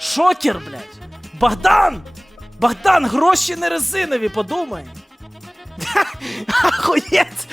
Шокер, блядь. Богдан! Богдан, гроші не резинові, подумай. Охуєть!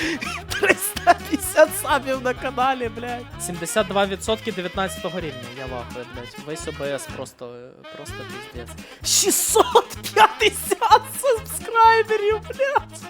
350 сабів на каналі, блядь. 72% 19 рівня. Я вахую, блядь. Весь ОБС просто, просто піздець. 650 сабскрайберів, блядь.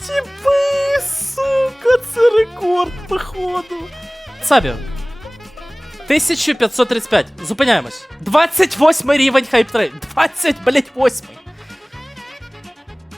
Тіпи, сука, це рекорд, походу. Сабів. 1535. Зупиняємось. 28 рівень хайптрейн. 20, блять, 8.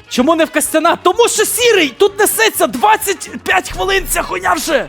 Чому не в Костяна? Тому що сірий! Тут несеться 25 хвилин ця хуйня вже!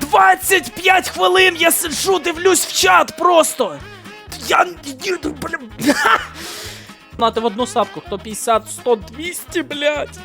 25 хвилин я сиджу, дивлюсь в чат просто! Я їду, блін. Нати в одну сапку, хто 50, 100, 200, блядь.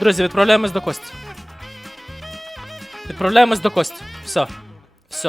Друзі, відправляємось до Кості. Відправляємось до Кості. Все. Все.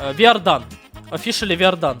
Е, We are done. Officially we are done.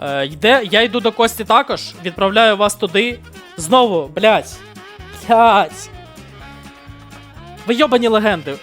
Е, йде, я йду до Кості також. Відправляю вас туди. Знову, блядь. Блядь. Ви йобані легенди.